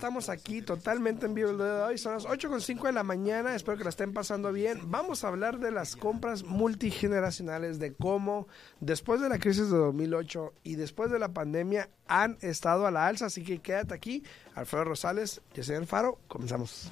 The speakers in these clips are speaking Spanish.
Estamos aquí totalmente en vivo el día de hoy. Son las 8.5 de la mañana. Espero que la estén pasando bien. Vamos a hablar de las compras multigeneracionales, de cómo después de la crisis de 2008 y después de la pandemia han estado a la alza. Así que quédate aquí. Alfredo Rosales, Yesenia Faro. Comenzamos.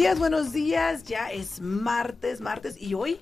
Días, buenos días. Ya es martes, martes. Y hoy,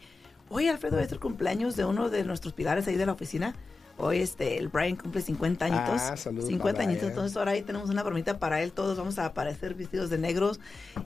hoy Alfredo es el cumpleaños de uno de nuestros pilares ahí de la oficina. Hoy este, el Brian cumple 50 añitos. Ah, saludos 50 para añitos. Brian. Entonces ahora ahí tenemos una bromita para él. Todos vamos a aparecer vestidos de negros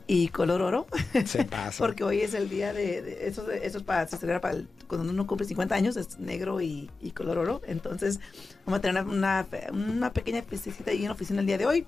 y color oro. Se pasa. Porque hoy es el día de, de- eso, eso es para se celebra para el- cuando uno cumple 50 años, es negro y, y color oro. Entonces, vamos a tener una, una pequeña fiestecita ahí en la oficina el día de hoy.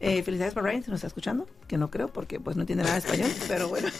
Eh, felicidades para Brian, si nos está escuchando, que no creo porque pues no entiende nada de español, pero bueno.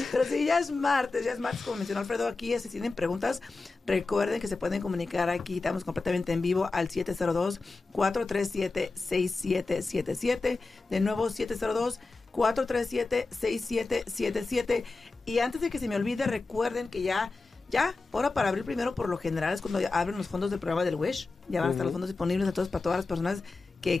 Pero sí, ya es martes, ya es martes, como mencionó Alfredo aquí, si tienen preguntas, recuerden que se pueden comunicar aquí, estamos completamente en vivo al 702-437-6777, de nuevo 702-437-6777, y antes de que se me olvide, recuerden que ya, ya, ahora para abril primero, por lo general es cuando abren los fondos del programa del WISH, ya van a estar los fondos disponibles entonces para todas las personas que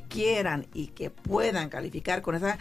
quieran y que puedan calificar con esa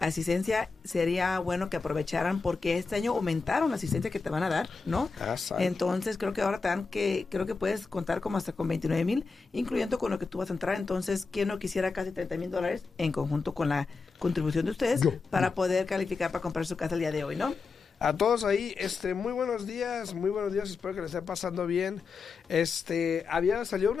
asistencia sería bueno que aprovecharan porque este año aumentaron la asistencia que te van a dar, ¿no? Ah. Entonces creo que ahora te dan que, creo que puedes contar como hasta con 29 mil, incluyendo con lo que tú vas a entrar. Entonces, ¿quién no quisiera casi 30 mil dólares en conjunto con la contribución de ustedes Yo, para poder calificar para comprar su casa el día de hoy, ¿no? A todos ahí, este, muy buenos días, muy buenos días, espero que les esté pasando bien. Este, había salió un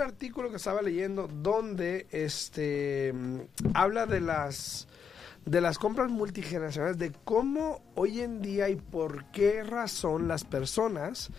artículo que estaba leyendo donde este habla de las de las compras multigeneracionales, de cómo hoy en día y por qué razón las personas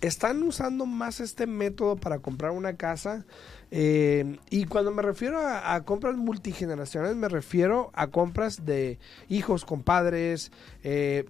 están usando más este método para comprar una casa. eh, y cuando me refiero a, compras multigeneracionales, me refiero a compras de hijos con padres, eh,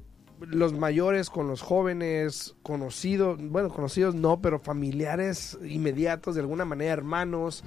los mayores con los jóvenes, conocidos, bueno, conocidos no, pero familiares inmediatos, de alguna manera, hermanos.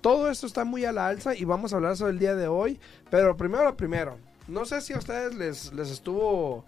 Todo esto está muy a la alza y vamos a hablar sobre el día de hoy. Pero primero lo primero, no sé si a ustedes les, les estuvo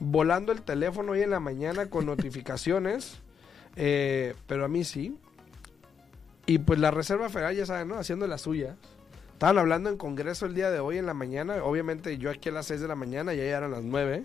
volando el teléfono hoy en la mañana con notificaciones, eh, pero a mí sí. Y pues la Reserva Federal, ya saben, ¿no? Haciendo la suya. Estaban hablando en Congreso el día de hoy en la mañana. Obviamente yo aquí a las 6 de la mañana, ya eran las 9.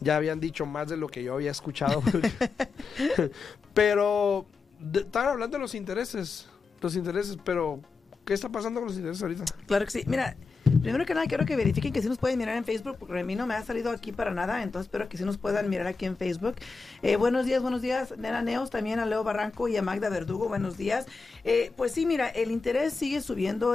Ya habían dicho más de lo que yo había escuchado. pero estaban hablando de los intereses. Los intereses, pero ¿qué está pasando con los intereses ahorita? Claro que sí. Mira, primero que nada quiero que verifiquen que sí nos pueden mirar en Facebook, porque a mí no me ha salido aquí para nada, entonces espero que sí nos puedan mirar aquí en Facebook. Eh, buenos días, buenos días, Nena Neos, también a Leo Barranco y a Magda Verdugo, buenos días. Eh, pues sí, mira, el interés sigue subiendo.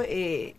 eh,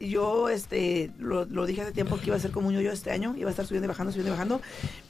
yo este lo, lo dije hace tiempo que iba a ser como un yo este año, iba a estar subiendo y bajando, subiendo y bajando,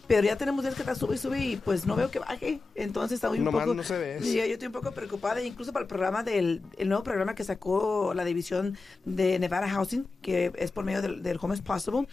pero ya tenemos días que está sube y sube y pues no veo que baje, entonces está muy un Nomás poco... no se ve. Yo estoy un poco preocupada, incluso para el programa del el nuevo programa que sacó la división de Nevada Housing, que es por medio del, del Home is Possible.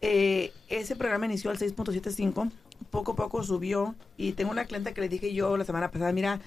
Eh, ese programa inició al 6.75, poco a poco subió y tengo una clienta que le dije yo la semana pasada, mira,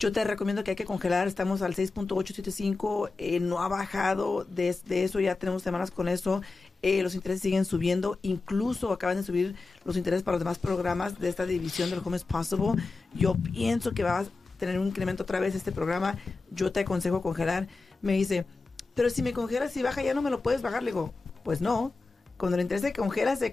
yo te recomiendo que hay que congelar, estamos al 6.875, eh, no ha bajado, desde eso ya tenemos semanas con eso, eh, los intereses siguen subiendo, incluso acaban de subir los intereses para los demás programas de esta división del Home is Possible. Yo pienso que va a tener un incremento otra vez este programa, yo te aconsejo congelar. Me dice, pero si me congelas y baja ya no me lo puedes bajar, le digo, pues no. Cuando el interés se congela, se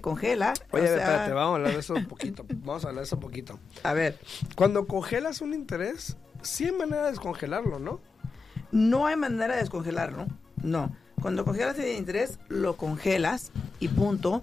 congela. Oye, O sea, espérate, vamos a hablar de eso un poquito. Vamos a hablar de eso un poquito. A ver, Cuando congelas un interés, sí hay manera de descongelarlo, ¿no? No hay manera de descongelarlo. No. Cuando congelas el interés, lo congelas y punto.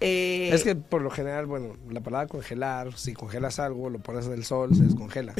Eh, Es que por lo general, bueno, la palabra congelar, si congelas algo, lo pones en el sol, se descongela.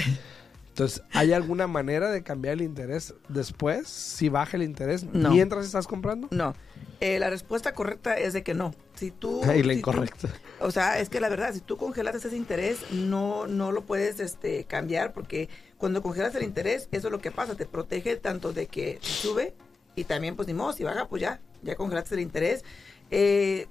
Entonces, ¿hay alguna manera de cambiar el interés después, si baja el interés, No. mientras estás comprando? No. Eh, la respuesta correcta es de que no. Si tú... Y la si tú- incorrecta. o sea, es que la verdad, si tú congelas ese interés, no, no lo puedes este, cambiar porque cuando congelas el interés, eso es lo que pasa, te protege tanto de que sube y también, pues ni modo, si baja, pues ya, ya congelaste el interés. Eh,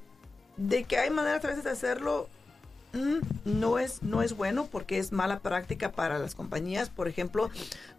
de que hay maneras a veces de hacerlo, no es, no es bueno porque es mala práctica para las compañías. Por ejemplo,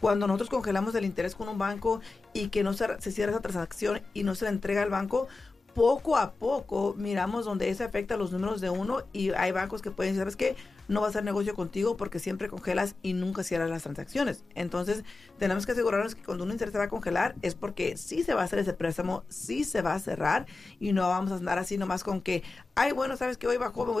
cuando nosotros congelamos el interés con un banco y que no se, se cierra esa transacción y no se la entrega al banco, poco a poco miramos donde eso afecta los números de uno y hay bancos que pueden decir, ¿sabes qué? No va a hacer negocio contigo porque siempre congelas y nunca cierras las transacciones. Entonces, tenemos que asegurarnos que cuando un interés va a congelar es porque sí se va a hacer ese préstamo, sí se va a cerrar y no vamos a andar así nomás con que, ay, bueno, ¿sabes que Hoy bajó, me voy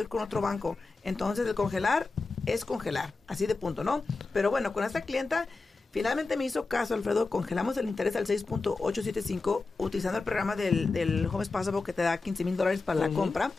a ir con otro banco. Entonces, el congelar es congelar, así de punto, ¿no? Pero bueno, con esta clienta Finalmente me hizo caso, Alfredo, congelamos el interés al 6.875 utilizando el programa del, del Home Possible que te da 15 mil dólares para la compra.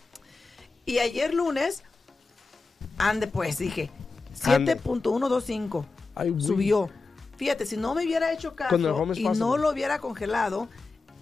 Y ayer lunes, ande pues, dije, 7.125 subió. Fíjate, si no me hubiera hecho caso y no lo hubiera congelado,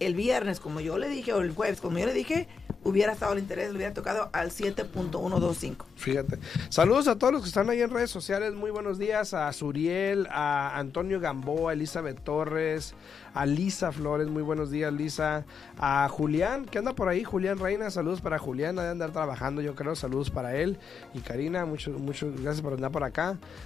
el viernes, como yo le dije, o el jueves, como yo le dije, hubiera estado el interés, le hubiera tocado al 7.125. Fíjate. Saludos a todos los que están ahí en redes sociales. Muy buenos días a Suriel, a Antonio Gamboa, Elizabeth Torres, a Lisa Flores, muy buenos días Lisa, a Julián, que anda por ahí, Julián Reina, saludos para Julián, ha de andar trabajando yo creo, saludos para él, y Karina, muchas muchos gracias por andar por acá,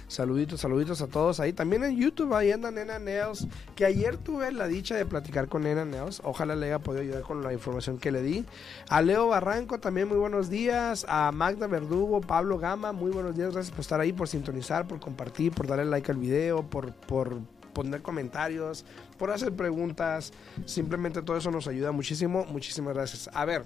saluditos, saluditos a todos ahí, también en YouTube ahí anda Nena Neos, que ayer tuve la dicha de platicar con Nena Neos, ojalá le haya podido ayudar con la información que le di, a Leo Barranco también muy buenos días, a Magda Verdugo, Pablo Gama, muy buenos días, gracias por estar ahí, por sintonizar, por compartir, por darle like al video, por, por poner comentarios, por hacer preguntas. Simplemente todo eso nos ayuda muchísimo. Muchísimas gracias. A ver.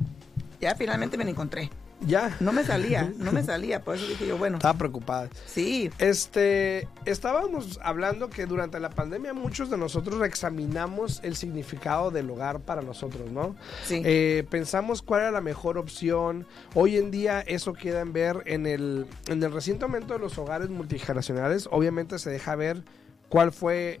Ya finalmente me encontré. Ya. No me salía, no me salía, por eso dije yo, bueno. Estaba preocupada. Sí. Este, estábamos hablando que durante la pandemia muchos de nosotros examinamos el significado del hogar para nosotros, ¿no? Sí. Eh, pensamos cuál era la mejor opción. Hoy en día eso queda en ver en el, en el reciente aumento de los hogares multigeneracionales. Obviamente se deja ver cuál fue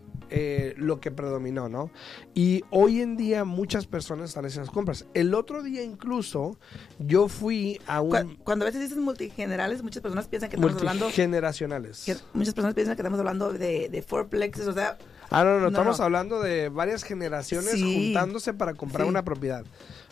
eh, lo que predominó, ¿no? Y hoy en día muchas personas están haciendo las compras. El otro día incluso yo fui a un... Cuando, a veces dices multigenerales, muchas personas piensan que estamos hablando... Multigeneracionales. muchas personas piensan que estamos hablando de, de fourplexes, o sea... Ah, no, no, estamos hablando de varias generaciones juntándose para comprar una propiedad.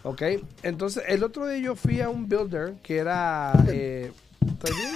¿Ok? Entonces, el otro día yo fui a un builder que era... Eh, bien?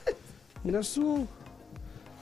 Mira su...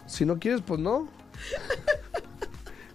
Si no quieres, pues no.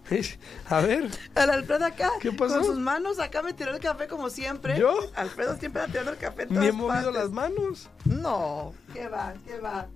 A ver. El Alfredo acá. ¿Qué pasó? Con sus manos acá me tiró el café como siempre. ¿Yo? Alfredo siempre ha tirado el café en Ni he movido las manos. No. ¿Qué va? ¿Qué va?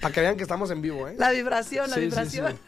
Para que vean que estamos en vivo, ¿eh? La vibración, la vibración.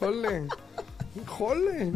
Jole. Jole.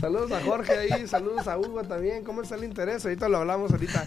Saludos a Jorge ahí, saludos a Hugo también. ¿Cómo está el interés? Ahorita lo hablamos ahorita.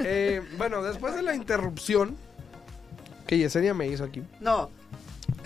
Eh, bueno, después de la interrupción que Yesenia me hizo aquí. No,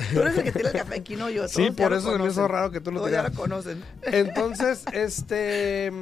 Tú eres el que tira el café aquí, no yo. sí, por eso me hizo raro que tú lo Todos ya lo conocen. Entonces, este...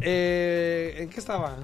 Eh, ¿En qué estaba?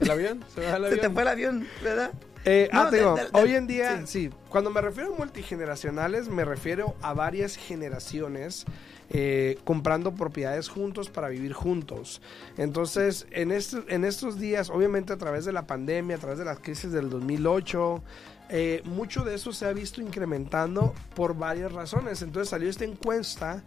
¿El avión? ¿Se, el avión? Se te fue el avión, ¿verdad? Eh, ah, te digo, hoy en día, sí. cuando me refiero a multigeneracionales, me refiero a varias generaciones eh, comprando propiedades juntos para vivir juntos. Entonces, en, este, en estos días, obviamente a través de la pandemia, a través de las crisis del 2008, eh, mucho de eso se ha visto incrementando por varias razones. Entonces salió esta encuesta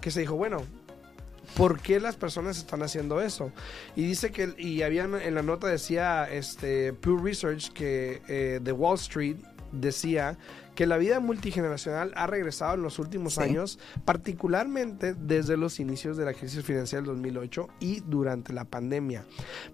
que se dijo, bueno, ¿por qué las personas están haciendo eso? Y dice que, y había en la nota decía, este, Pew Research, que eh, de Wall Street decía que la vida multigeneracional ha regresado en los últimos años, particularmente desde los inicios de la crisis financiera del 2008 y durante la pandemia.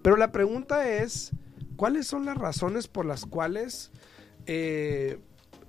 Pero la pregunta es, ¿cuáles son las razones por las cuales eh,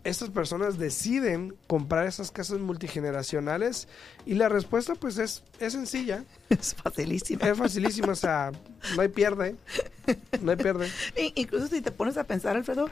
estas personas deciden comprar esas casas multigeneracionales? Y la respuesta pues es, es sencilla. Es facilísima. Es facilísima, o sea, no hay pierde. No hay pierde. Incluso si te pones a pensar, Alfredo,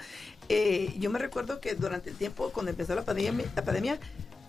eh, yo me recuerdo que durante el tiempo, cuando empezó la pandemia, la pandemia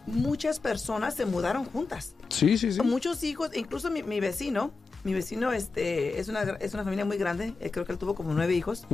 muchas personas se mudaron juntas. Sí, sí, sí. Muchos hijos, incluso mi, vecino, mi vecino este, es, una, es una familia muy grande, eh, creo que él tuvo como nueve hijos.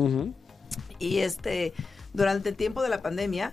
Y este durante el tiempo de la pandemia,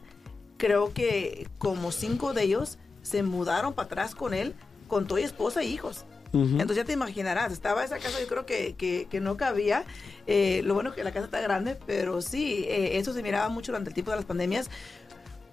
creo que como cinco de ellos se mudaron para atrás con él, con toda esposa e hijos. Entonces ya te imaginarás, estaba esa casa, yo creo que, que, no cabía. Eh, lo bueno es que la casa está grande, pero sí, eh, eso se miraba mucho durante el tiempo de las pandemias.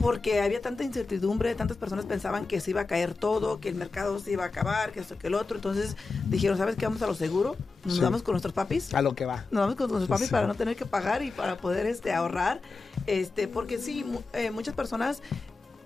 Porque había tanta incertidumbre, tantas personas pensaban que se iba a caer todo, que el mercado se iba a acabar, que esto, que el otro. Entonces dijeron, ¿sabes qué? Vamos a lo seguro, nos Sí. vamos con nuestros papis. A lo que va. Nos vamos con nuestros papis Sí. para no tener que pagar y para poder este ahorrar. Este, porque sí, mu- eh, muchas personas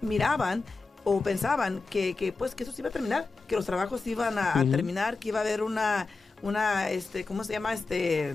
miraban o pensaban que, que pues que eso se iba a terminar, que los trabajos iban a, terminar, que iba a haber una una este, ¿cómo se llama? este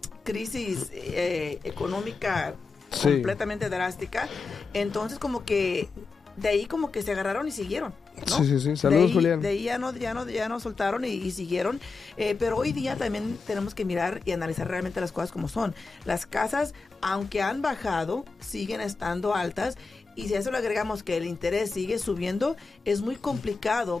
crisis eh, económica Sí. completamente drástica. Entonces como que de ahí como que se agarraron y siguieron. ¿no? Sí, sí, sí. De Saludos, ahí- Julián. De ahí ya no, ya no, ya no soltaron y, y siguieron. Eh, pero hoy día también tenemos que mirar y analizar realmente las cosas como son. Las casas, aunque han bajado, siguen estando altas. Y si a eso le agregamos que el interés sigue subiendo, es muy complicado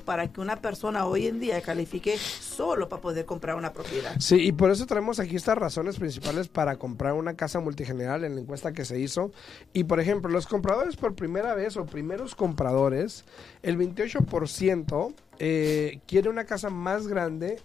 para que una persona hoy en día califique solo para poder comprar una propiedad. Sí, y por eso traemos aquí estas razones principales para comprar una casa multigeneral en la encuesta que se hizo. Y por ejemplo, los compradores por primera vez o primeros compradores, el 28% eh, quiere una casa más grande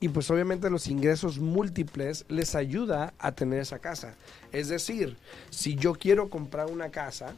y pues obviamente los ingresos múltiples les ayuda a tener esa casa. Es decir, si yo quiero comprar una casa,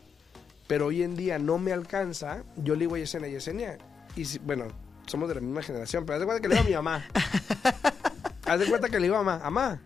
pero hoy en día no me alcanza, yo le digo a Yesenia, Yesenia, y si- bueno, somos de la misma generación, pero haz de cuenta que le digo a mi mamá. haz de cuenta que le digo a mamá, mamá,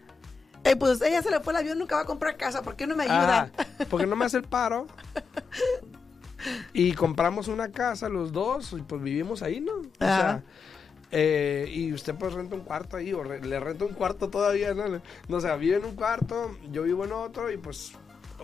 Eh, pues ella se le fue el avión, nunca va a comprar casa. ¿Por qué no me ayudan? ajá, porque no me hace el paro. Y compramos una casa los dos y pues vivimos ahí, ¿no? O Ajá. sea, eh, y usted pues renta un cuarto ahí o re- le renta un cuarto todavía, ¿no? No, o sea, vive en un cuarto, yo vivo en otro y pues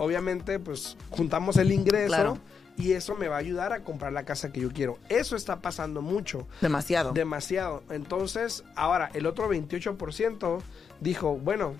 obviamente pues juntamos el ingreso Claro. y eso me va a ayudar a comprar la casa que yo quiero. Eso está pasando mucho. Demasiado. Demasiado. Entonces, ahora, el otro 28% dijo, bueno,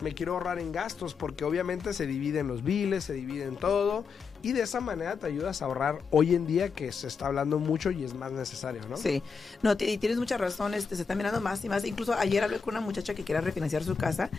me quiero ahorrar en gastos porque obviamente se dividen los biles, se dividen todo y de esa manera te ayudas a ahorrar hoy en día que se está hablando mucho y es más necesario, ¿no? Sí, no, y tienes muchas razones, se está mirando más y más. Incluso ayer hablé con una muchacha que quiere refinanciar su casa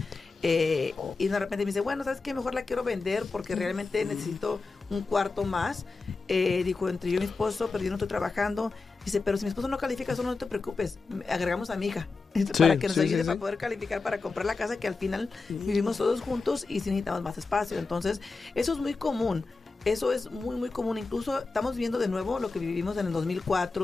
eh, y de repente me dice, bueno, ¿sabes qué? Mejor la quiero vender porque realmente necesito un cuarto más. Eh, dijo, entre yo y mi esposo, pero yo no estoy trabajando. Dice, pero si mi esposo no califica, solo no te preocupes, agregamos a mi hija para que nos sí, ayude sí, para sí. poder calificar para comprar la casa que al final vivimos todos juntos y si necesitamos más espacio. Entonces, eso es muy común. Eso es muy, muy común. Incluso estamos viendo de nuevo lo que vivimos en el 2004,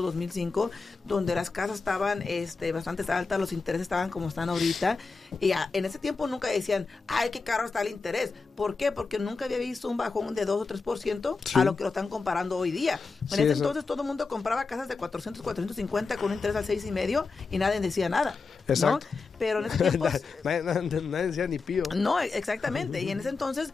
2005, donde las casas estaban este, bastante altas, los intereses estaban como están ahorita. Y a- en ese tiempo nunca decían, ay, qué caro está el interés. ¿Por qué? Porque nunca había visto un bajón de 2 o 3% Sí. a lo que lo están comparando hoy día. En Sí, ese eso. entonces todo el mundo compraba casas de 400, 450 con un interés al 6,5 y nadie decía nada. ¿No? Exacto. Pero en ese tiempo... nadie, nadie- nadie decía ni pío. No, exactamente. Y en ese entonces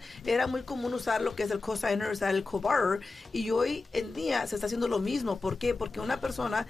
era muy común usar lo que es el cosigner, usar el coborrower. Y hoy en día se está haciendo lo mismo. ¿Por qué? Porque una persona,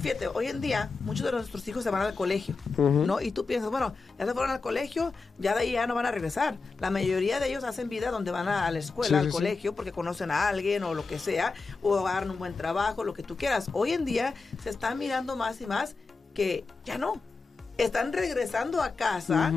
fíjate, hoy en día muchos de nuestros hijos se van al colegio. ¿no? Y tú piensas, bueno, ya se fueron al colegio, ya de ahí ya no van a regresar. La mayoría de ellos hacen vida donde van a la escuela, Sí, al sí, sí. colegio, porque conocen a alguien o lo que sea, o agarran un buen trabajo, lo que tú quieras. Hoy en día se está mirando más y más que ya no. Están regresando a casa.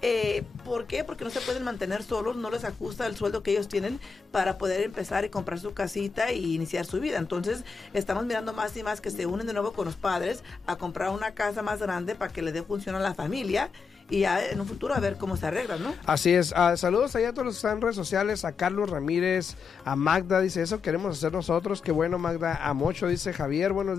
Eh, ¿Por qué? Porque no se pueden mantener solos, no les ajusta el sueldo que ellos tienen para poder empezar y comprar su casita y iniciar su vida. Entonces, estamos mirando más y más que se unen de nuevo con los padres a comprar una casa más grande para que le dé función a la familia y ya en un futuro a ver cómo se arreglan, ¿no? Así es. Ah, saludos allá a todos los que están en redes sociales, a Carlos Ramírez, a Magda, dice eso queremos hacer nosotros. Qué bueno, Magda. A Mocho, dice Javier, buenos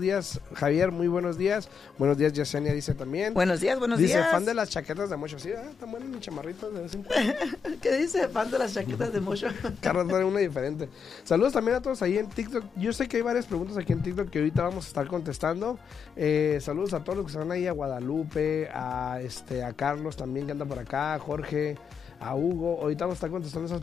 días. Javier, muy buenos días. Buenos días, Yesenia, dice también. Buenos días, buenos dice, días. fan de las chaquetas de Mocho. Sí, ah, tan buenas mis chamarritas de vez en cuando. ¿Qué dice? Fan de las chaquetas de Mocho. Rato trae una diferente. Saludos también a todos ahí en TikTok. Yo sé que hay varias preguntas aquí en TikTok que ahorita vamos a estar contestando. Eh, saludos a todos los que están ahí, a Guadalupe, a este, a Carlos también que anda por acá, Jorge, a Hugo. Ahorita vamos a estar contestando esas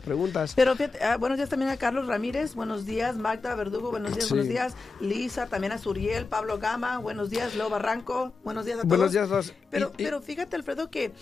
preguntas. Pero fíjate, ah, buenos días también a Carlos Ramírez, buenos días Magda Verdugo, buenos días, Sí. buenos días Lisa, también a Suriel, Pablo Gama, buenos días Leo Barranco, buenos días a todos. Buenos días. Pero, Y- y- pero fíjate, Alfredo, que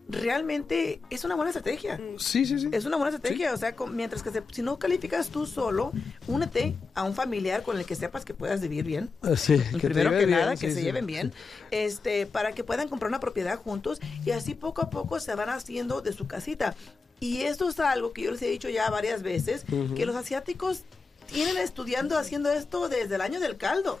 realmente es una buena estrategia. Sí, sí, sí. Es una buena estrategia, o sea, con- mientras que se- si no calificas tú solo, únete a un familiar con el que sepas que puedas vivir bien. Ah, Sí, Primero que nada, que sí, se lleven bien, este, para que puedan comprar una propiedad juntos y así poco a poco se van haciendo de su casita. Y esto es algo que yo les he dicho ya varias veces, que los asiáticos tienen estudiando haciendo esto desde el año del caldo.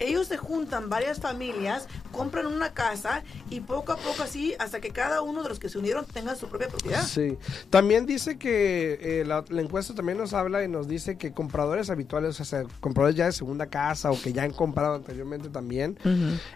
Ellos se juntan varias familias, compran una casa y poco a poco así hasta que cada uno de los que se unieron tenga su propia propiedad. Sí. También dice que eh, la, la encuesta también nos habla y nos dice que compradores habituales, o sea, compradores ya de segunda casa o que ya han comprado anteriormente también,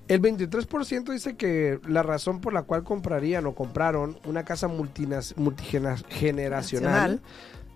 el 23% dice que la razón por la cual comprarían o compraron una casa multigeneracional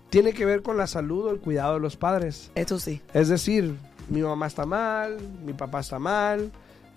tiene que ver con la salud o el cuidado de los padres. Eso sí. Es decir, mi mamá está mal, mi papá está mal,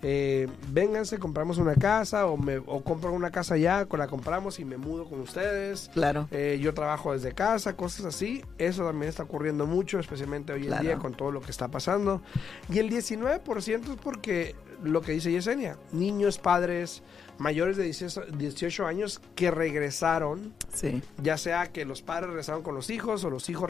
eh, vénganse, compramos una casa o, me, o compro una casa ya, la compramos y me mudo con ustedes. Claro. Eh, yo trabajo desde casa, cosas así. Eso también está ocurriendo mucho, especialmente hoy en Claro. día con todo lo que está pasando. Y el 19% es porque lo que dice Yesenia, niños, padres mayores de 18, 18 años que regresaron, Sí. ya sea que los padres regresaron con los hijos o los hijos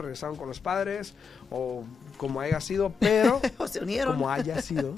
regresaron con los padres o como haya sido, pero O se unieron. como haya sido.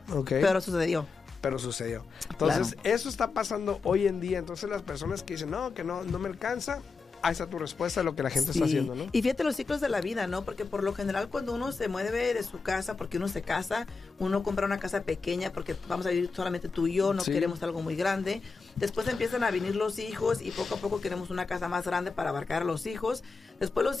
Ok Pero sucedió. pero sucedió. Entonces, eso está pasando hoy en día. Entonces, las personas que dicen, no, que no, no me alcanza, ahí está tu respuesta a lo que la gente está haciendo, ¿no? Y fíjate los ciclos de la vida, ¿no? Porque por lo general cuando uno se mueve de su casa, porque uno se casa, uno compra una casa pequeña porque vamos a vivir solamente tú y yo, no Sí. queremos algo muy grande. Después empiezan a venir los hijos y poco a poco queremos una casa más grande para abarcar a los hijos. Después los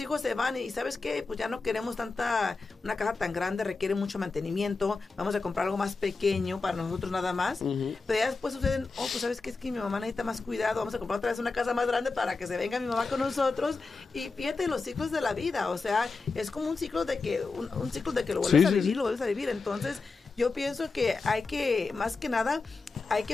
hijos se van y ¿sabes qué? Pues ya no queremos tanta, una casa tan grande, requiere mucho mantenimiento, vamos a comprar algo más pequeño para nosotros nada más. Pero ya después suceden, oh, pues sabes qué es que mi mamá necesita más cuidado, vamos a comprar otra vez una casa más grande para que se venga mi mamá con nosotros. Y fíjate los ciclos de la vida, o sea, es como un ciclo de que, un, un ciclo de que lo vuelves Sí, a vivir, sí. lo vuelves a vivir. Entonces, yo pienso que hay que, más que nada, hay que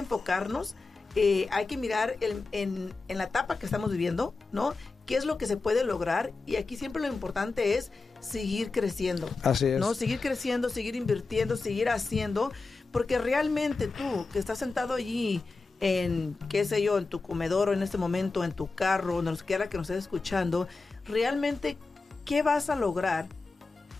enfocarnos, eh, hay que mirar el- en, en la etapa que estamos viviendo, ¿no? ¿Qué es lo que se puede lograr? Y aquí siempre lo importante es seguir creciendo. Así es. ¿no? Seguir creciendo, seguir invirtiendo, seguir haciendo, porque realmente tú que estás sentado allí en, qué sé yo, en tu comedor o en este momento, en tu carro, donde quiera que nos estés escuchando, realmente, ¿qué vas a lograr?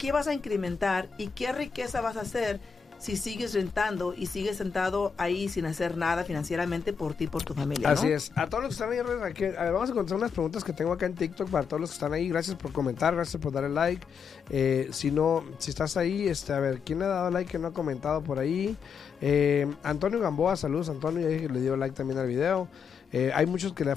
¿Qué vas a incrementar? ¿Y qué riqueza vas a hacer si sigues rentando y sigues sentado ahí sin hacer nada financieramente por ti, por tu familia? Así es. A todos los que están ahí, a ver, vamos a contestar unas preguntas que tengo acá en TikTok para todos los que están ahí. Gracias por comentar, gracias por darle like. Eh, si no, si estás ahí, este, a ver, ¿quién le ha dado like que no ha comentado por ahí? Eh, Antonio Gamboa, saludos Antonio, ya le dio like también al video. Eh, hay muchos que le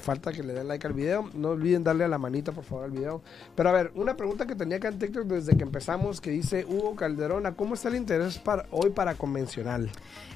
falta que le den like al video. No olviden darle a la manita, por favor, al video. Pero a ver, una pregunta que tenía acá en TikTok desde que empezamos que dice Hugo Calderón, ¿a ¿cómo está el interés para, hoy para convencional?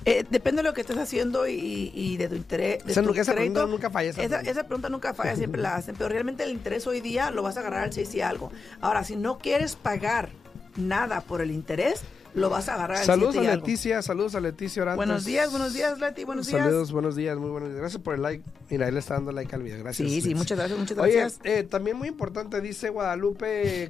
Eh, depende de lo que estés haciendo y, y de tu interés. de Esa, tu pregunta nunca falla. esa Esa, pregunta. esa pregunta nunca falla, siempre la hacen, pero realmente el interés hoy día lo vas a agarrar al 6 y algo. Ahora, si no quieres pagar nada por el interés, lo vas a agarrar al Saludos 7 a. Leticia, saludos a Leticia Orantes. Buenos días, buenos días, Leti, buenos días. Saludos, buenos días, muy buenos días. Gracias por el like. Mira, él le está dando like al video. Gracias. Sí, sí, muchas gracias, muchas Oye, gracias. eh, también muy importante, dice Guadalupe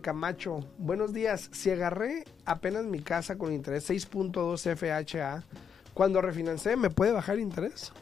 Camacho. Buenos días. Si agarré apenas mi casa con interés 6.2 FHA, cuando refinancé, ¿me puede bajar el interés?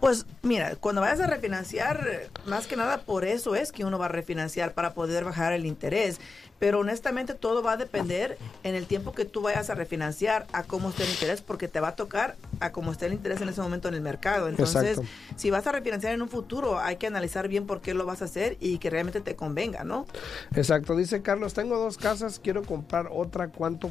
Pues mira, cuando vayas a refinanciar, más que nada por eso es que uno va a refinanciar para poder bajar el interés. Pero honestamente todo va a depender en el tiempo que tú vayas a refinanciar a cómo esté el interés, porque te va a tocar a cómo esté el interés en ese momento en el mercado. Entonces, Exacto. si vas a refinanciar en un futuro, hay que analizar bien por qué lo vas a hacer y que realmente te convenga, ¿no? Exacto, dice Carlos, tengo dos casas, quiero comprar otra, ¿cuánto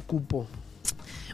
cupo?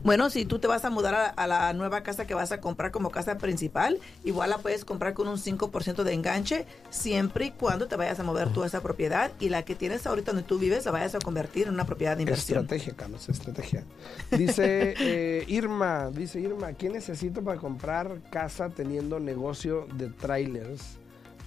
Bueno, si tú te vas a mudar a, a la nueva casa que vas a comprar como casa principal, igual la puedes comprar con un 5% de enganche, siempre y cuando te vayas a mover tú a esa propiedad y la que tienes ahorita donde tú vives la vayas a convertir en una propiedad de inversión. Estrategia, Carlos, estrategia. Dice eh, Irma, dice Irma, ¿qué necesito para comprar casa teniendo negocio de trailers?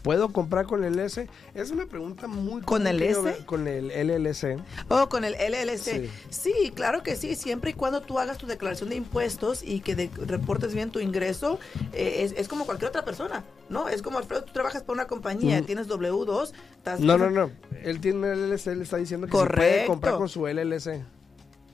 ¿Puedo comprar con el S? Es una pregunta muy ¿Con el S? Con el LLC. Oh, con el LLC. Sí. Sí. claro que sí, siempre y cuando tú hagas tu declaración de impuestos y que de- reportes bien tu ingreso, eh, es, es como cualquier otra persona, ¿no? Es como, Alfredo, tú trabajas para una compañía, Mm. tienes W2, estás... No, no, no. Él tiene el LLC, le está diciendo que se puede comprar con su LLC.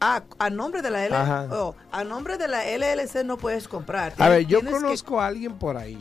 Ah, a nombre de la LLC, oh, a nombre de la LLC no puedes comprar. A ver, yo que- conozco a alguien por ahí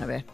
A ver.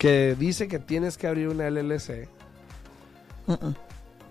Que dice que tienes que abrir una LLC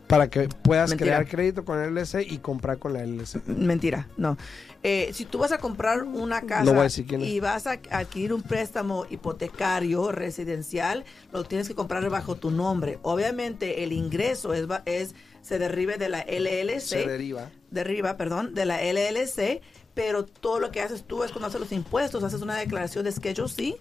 para que puedas Mentira. crear crédito con el LLC y comprar con la LLC. Mentira, no. Eh, si tú vas a comprar una casa No y vas a adquirir un préstamo hipotecario residencial, lo tienes que comprar bajo tu nombre. Obviamente el ingreso es se derribe de la LLC. Se deriva. Derriba, perdón, de la LLC pero todo lo que haces tú es cuando haces los impuestos, haces una declaración de Schedule C,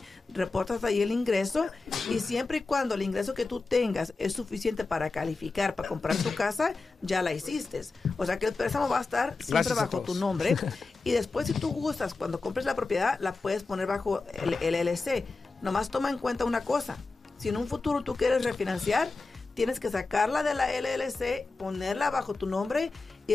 reportas ahí el ingreso y siempre y cuando el ingreso que tú tengas es suficiente para calificar, para comprar tu casa, ya la hiciste. O sea que el préstamo va a estar siempre bajo tu nombre y después si tú gustas, cuando compres la propiedad, la puedes poner bajo el, LLC. Nomás toma en cuenta una cosa, si en un futuro tú quieres refinanciar, tienes que sacarla de la LLC, ponerla bajo tu nombre y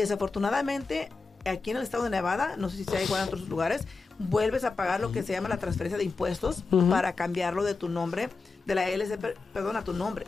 desafortunadamente aquí en el estado de Nevada, no sé si sea igual en otros lugares, vuelves a pagar lo que se llama la transferencia de impuestos para cambiarlo de tu nombre, de la LC, perdón, a tu nombre.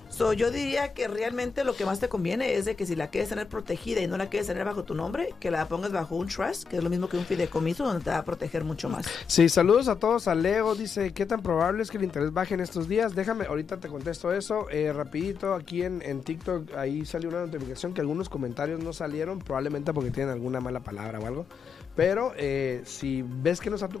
so, yo diría que realmente lo que más te conviene es de que si la quieres tener protegida y no la quieres tener bajo tu nombre, que la pongas bajo un trust, que es lo mismo que un fideicomiso, donde te va a proteger mucho más. Sí, saludos a todos. A Leo dice, ¿qué tan probable es que el interés baje en estos días? Déjame, ahorita te contesto eso. Eh, rapidito, aquí en, en TikTok, ahí salió una notificación que algunos comentarios no salieron, probablemente porque tienen alguna mala palabra o algo. Pero eh, si ves que no está tu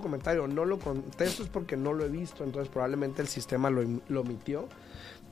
comentario, no lo contesto es porque no lo he visto, entonces probablemente el sistema lo, omitió.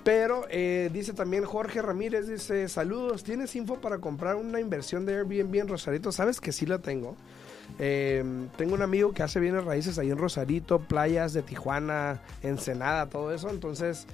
Pero eh, dice también Jorge Ramírez, dice, saludos, ¿tienes info para comprar una inversión de Airbnb en Rosarito? Sabes que sí la tengo. Eh, tengo un amigo que hace bienes raíces ahí en Rosarito, playas de Tijuana, Ensenada, todo eso. Entonces,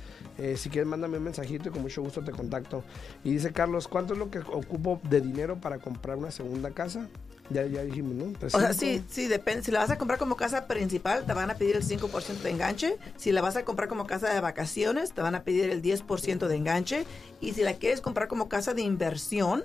si quieres, mándame un mensajito y con mucho gusto te contacto. Y dice Carlos, ¿cuánto es lo que ocupo de dinero para comprar una segunda casa? Ya, ya dijimos, ¿no? O sea, sí, sí, depende. Si la vas a comprar como casa principal, te van a pedir el 5% de enganche. Si la vas a comprar como casa de vacaciones, te van a pedir el 10% de enganche. Y si la quieres comprar como casa de inversión,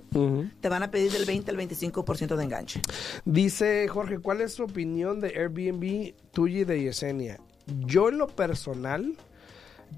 te van a pedir del 20 al 25% de enganche. Dice Jorge, ¿cuál es su opinión de Airbnb tuya y de Yesenia? Yo en lo personal,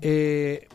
eh,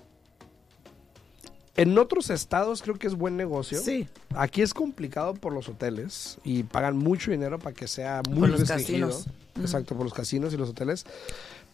en otros estados creo que es buen negocio. Sí. Aquí es complicado por los hoteles y pagan mucho dinero para que sea muy por restringido. Exacto, por los casinos y los hoteles.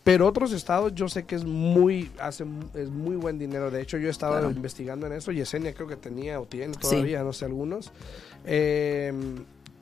Pero otros estados yo sé que es muy hace es muy buen dinero. De hecho, yo he estado investigando en eso. Yesenia creo que tenía o tiene todavía, no sé, algunos. Eh,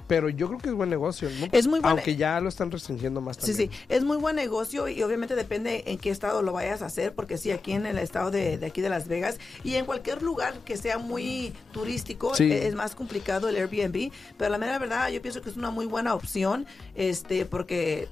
pero yo creo que es buen negocio, Es muy Aunque ya lo están restringiendo más también. Sí, sí, es muy buen negocio y obviamente depende en qué estado lo vayas a hacer, porque sí, aquí en el estado de, aquí de Las Vegas y en cualquier lugar que sea muy turístico es, más complicado el Airbnb, pero la mera verdad yo pienso que es una muy buena opción, este, porque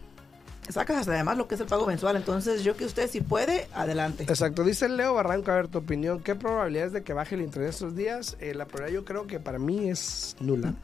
sacas hasta además lo que es el pago mensual. Entonces, yo que usted si puede, adelante. Exacto. Dice Leo Barranco, a ver tu opinión. ¿Qué probabilidades de que baje el interés estos días? Eh, la probabilidad yo creo que para mí es nula.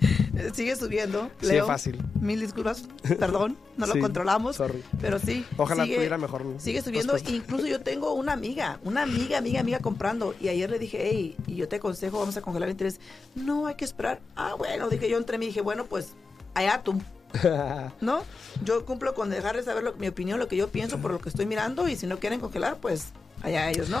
Sigue subiendo. Leo, sí, fácil. Mil disculpas. Perdón, no lo controlamos. Pero sí. Ojalá tuviera mejor. Sigue subiendo. Incluso yo tengo una amiga, una amiga, amiga, amiga comprando. Y ayer le dije, hey, y yo te aconsejo, vamos a congelar el interés. No, hay que esperar. Ah, bueno, dije yo entre mí, dije, bueno, pues allá tú. ¿No? Yo cumplo con dejarles saber lo, mi opinión, lo que yo pienso por lo que estoy mirando y si no quieren congelar, pues allá ellos, ¿no?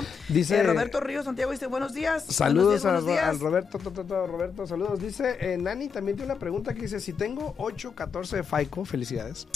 Dice eh, Roberto Ríos Santiago dice buenos días. Saludos a, Roberto, Roberto, saludos. Dice eh, Nani también tiene una pregunta que dice si tengo 8, 14 de FICO, felicidades.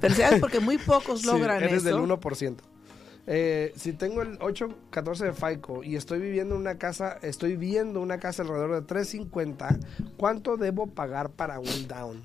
Felicidades porque muy pocos logran sí, eres del 1%. Eh, si tengo el 8, 14 de FICO y estoy viviendo en una casa, estoy viendo una casa alrededor de 350, ¿cuánto debo pagar para un down?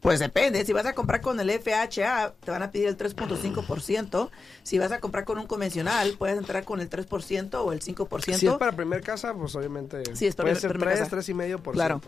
Pues depende, si vas a comprar con el FHA, te van a pedir el 3.5%. Si vas a comprar con un convencional, puedes entrar con el 3% o el 5%. Si es para primer casa, pues obviamente sí, es para puede ser 3, 3,5%. Claro.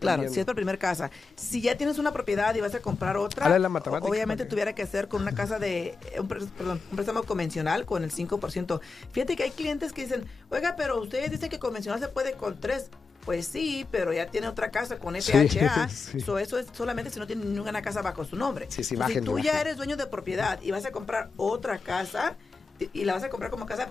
Claro, si es para primer casa. Si ya tienes una propiedad y vas a comprar otra, la obviamente tuviera que ser con una casa de, un, perdón, un préstamo convencional con el 5%. Fíjate que hay clientes que dicen, oiga, pero ustedes dicen que convencional se puede con 3. Pues sí, pero ya tiene otra casa con FHA. eso es solamente si no tiene ninguna casa bajo su nombre. si tú ya eres dueño de propiedad y vas a comprar otra casa y la vas a comprar como casa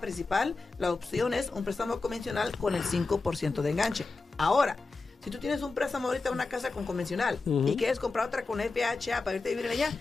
principal, la opción es un préstamo convencional con el 5% de enganche. Ahora, si tú tienes un préstamo ahorita una casa con convencional y quieres comprar otra con FHA para irte a vivir allá,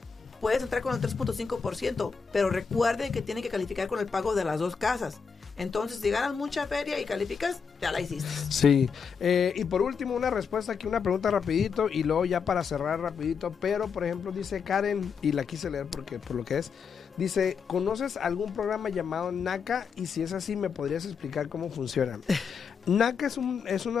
puedes entrar con el 3.5%, pero recuerde que tiene que calificar con el pago de las dos casas. Entonces, si ganas mucha feria y calificas, ya la hiciste. Sí. Eh, y por último, una respuesta aquí, una pregunta rapidito y luego ya para cerrar rapidito. Pero, por ejemplo, dice Karen, y la quise leer porque por lo que es, dice, ¿conoces algún programa llamado NACA? Y si es así, ¿me podrías explicar cómo funciona? NACA es, un, es una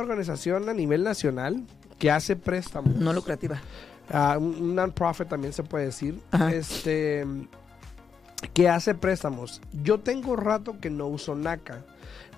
organización a nivel nacional que hace préstamos. No lucrativa. Uh, un non-profit también se puede decir. Este que hace préstamos. Yo tengo rato que no uso NACA.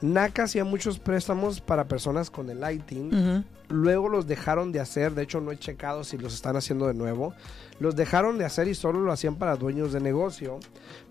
NACA hacía muchos préstamos para personas con el ITIN. Ujú. Luego los dejaron de hacer. De hecho, no he checado si los están haciendo de nuevo. Los dejaron de hacer y solo lo hacían para dueños de negocio.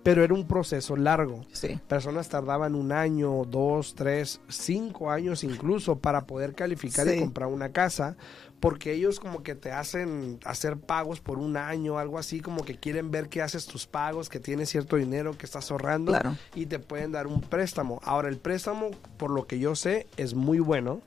Pero era un proceso largo. Sí. Personas tardaban un año, dos, tres, cinco años incluso para poder calificar y comprar una casa. Porque ellos como que te hacen hacer pagos por un año, algo así, como que quieren ver que haces tus pagos, que tienes cierto dinero que estás ahorrando Claro. y te pueden dar un préstamo. Ahora, el préstamo, por lo que yo sé, es muy bueno.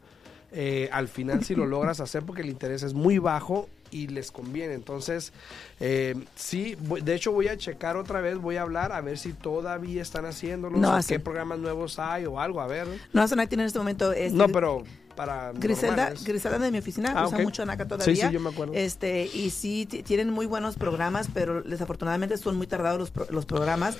Eh, al final, si lo logras hacer, porque el interés es muy bajo y les conviene. Entonces, eh, sí, de hecho voy a checar otra vez, voy a hablar a ver si todavía están haciéndolo, No qué programas nuevos hay o algo, a ver. No hace NACA tiene en este momento. este, No, pero para Griselda. Griselda de mi oficina Ah, usa ok. mucho NACA Sí, todavía. sí, yo me acuerdo. Este, y sí, ti- tienen muy buenos programas, pero desafortunadamente son muy tardados los, pro- los programas.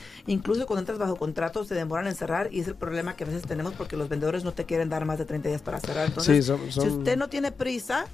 Incluso cuando entras bajo contrato se demoran en cerrar y es el problema que a veces tenemos porque los vendedores no te quieren dar más de 30 días para cerrar. Entonces, Sí, son- son- si usted no tiene prisa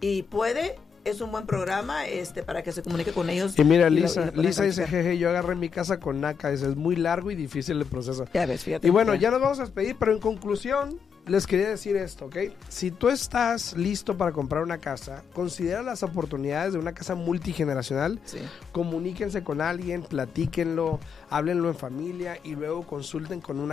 y puede, es un buen programa este para que se comunique con ellos. Y mira, lo- Lisa, lo puedan Lisa dice, jeje, yo agarré mi casa con NACA, dice, es muy largo y difícil el proceso. Ya ves, fíjate. Y bueno, ya nos vamos a despedir, pero en conclusión, les quería decir esto, ¿ok? Si tú estás listo para comprar una casa, considera las oportunidades de una casa multigeneracional, Sí. comuníquense con alguien, platíquenlo, háblenlo en familia y luego consulten con un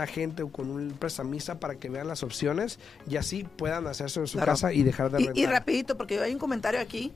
agente o con un prestamista para que vean las opciones y así puedan hacerse de su Claro. casa y dejar de Y, rentar. y rapidito, porque hay un comentario aquí.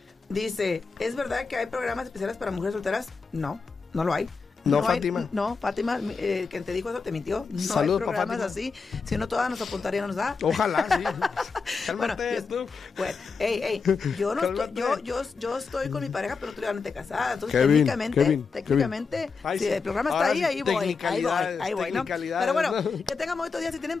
Dice, ¿es verdad que hay programas especiales para mujeres solteras? No, no lo hay. No, hay- Fátima. no, Fátima, eh, quien te dijo eso te mintió. No Saludos hay programas Fátima. así. Si no, todas nos apuntaríamos a... Ojalá, sí. Bueno, Cálmate, yo- tú. Bueno, ey, ey, yo no estoy, yo, yo, yo estoy con mi pareja, pero estoy legalmente casada. Entonces, Kevin, técnicamente, Kevin, técnicamente, Ay, si sí. el programa está Ahora ahí, ahí voy, ahí voy, ahí voy, ¿no? Pero bueno, ¿no? que tengan bonito día. Si tienen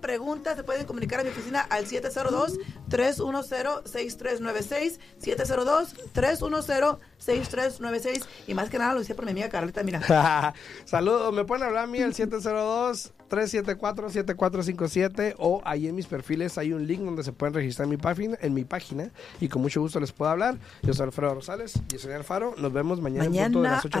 preguntas, se pueden comunicar a mi oficina al 702-310-6396, 702-310-6396. Y más que nada lo hice por mi amiga Carlita, mira. Saludos, me pueden hablar a mí al 702-374-7457 o ahí en mis perfiles hay un link donde se pueden registrar en mi página, en mi página y con mucho gusto les puedo hablar. Yo soy Alfredo Rosales y soy Alfaro. Nos vemos mañana, en punto de Mañana las 8 a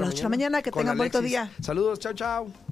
las 8 de la mañana. Que con tengan bonito día. Saludos, chao, chao.